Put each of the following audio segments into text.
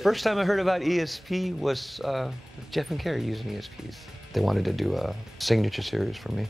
first time I heard about ESP was uh, Jeff and Kerry using ESPs. They wanted to do a signature series for me.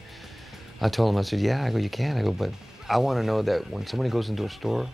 I told them, I said, yeah, I go, you can. I go, but I want to know that when somebody goes into a store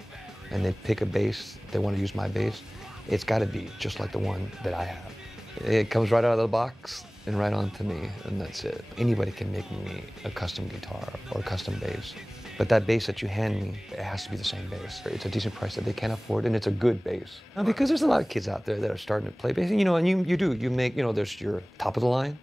and they pick a bass, they want to use my bass, it's got to be just like the one that I have. It comes right out of the box and right onto me, and that's it. Anybody can make me a custom guitar or a custom bass. But that bass that you hand me, it has to be the same bass. It's a decent price that they can afford, and it's a good bass. Now, because there's a lot of kids out there that are starting to play bass, you know, and you, you do, you make, you know, there's your top of the line,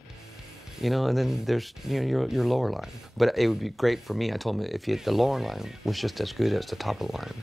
you know, and then there's you know, your, your lower line. But it would be great for me, I told them, if you, the lower line was just as good as the top of the line.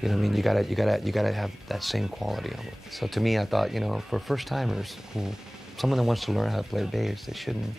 You know what I mean? You gotta, you gotta, you gotta have that same quality it. So to me, I thought, you know, for first timers who, someone that wants to learn how to play bass, they shouldn't,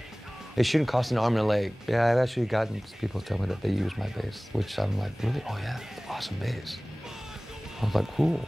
it shouldn't cost an arm and a leg. Yeah, I've actually gotten people tell me that they use my bass, which I'm like, really? Oh yeah, awesome bass. I was like, cool.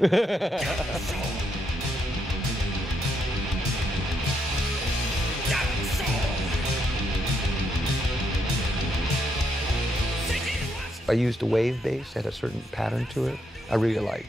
I used a wave bass, had a certain pattern to it. I really liked.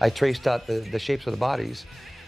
I traced out the, the shapes of the bodies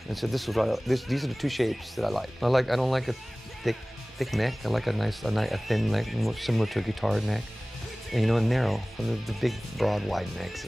and said, this is what I, this, these are the two shapes that I like. I like, I don't like a thick, thick neck. I like a nice, a, a thin neck, similar to a guitar neck. And, you know, a narrow, the, the big, broad, wide necks.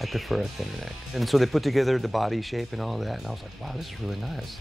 I prefer a thinner neck. And so they put together the body shape and all that, and I was like, wow, this is really nice.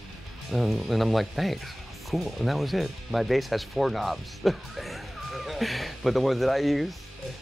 And, and I'm like, thanks, cool. And that was it. My bass has four knobs. but the one that I use,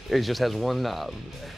it just has one knob,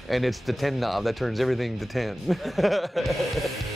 and it's the 10 knob that turns everything to 10.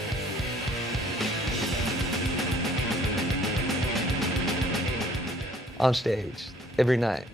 On stage, every night,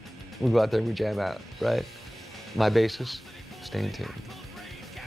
we go out there, we jam out, right? My basses, stay in tune.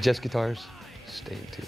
Jess guitars, stay in tune.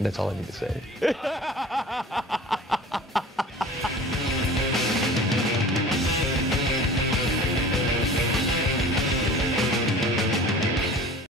That's all I need to say.